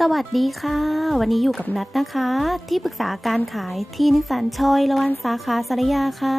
สวัสดีค่ะ วันนี้อยู่กับนัดนะคะ ที่ปรึกษาการขายที่นิสสันชอยละวันสาขาสารยาค่ะ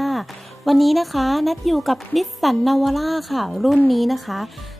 วันนี้นะคะนัดอยู่กับนิสสันนาวาร่าค่ะ รุ่นนี้นะคะ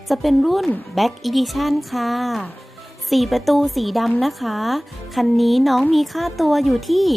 จะเป็นรุ่น Back Edition ค่ะ4ประตูสีดำนะคะ คันนี้น้องมีค่าตัวอยู่ที่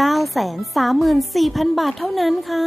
934 934,000 บาทเท่านั้นค่ะ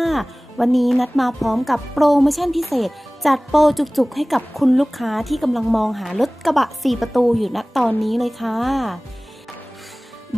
วันนี้นัดมาพร้อมกับโปรโมชั่นพิเศษ จัดโปรจุกๆ ให้กับคุณลูกค้าที่กำลังมองหารถกระบะ 4 ประตูอยู่ณตอนนี้เลยค่ะ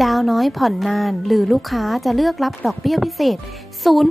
ดาวน้อยผ่อนนาน หรือลูกค้าจะเลือกรับดอกเบี้ยพิเศษ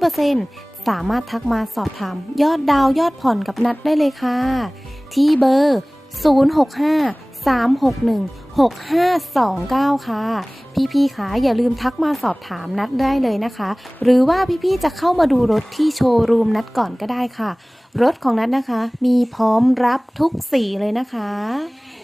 0%สามารถทักมาสอบถาม ยอดดาวยอดผ่อนกับนัดได้เลยค่ะ ที่เบอร์ 065 361 6529 ค่ะ พี่ๆคะอย่าลืมทักมาสอบถามนัดได้เลยนะคะ หรือว่าพี่ๆจะเข้ามาดูรถที่โชว์รูมนัดก่อนก็ได้ค่ะ รถของนัดนะคะ มีพร้อมรับทุกสีเลยนะคะ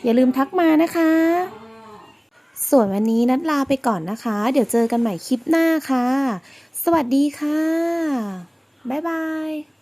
อย่าลืมทักมานะคะ ส่วนวันนี้นัดลาไปก่อนนะคะ เดี๋ยวเจอกันใหม่คลิปหน้าค่ะ สวัสดีค่ะ บ๊ายบาย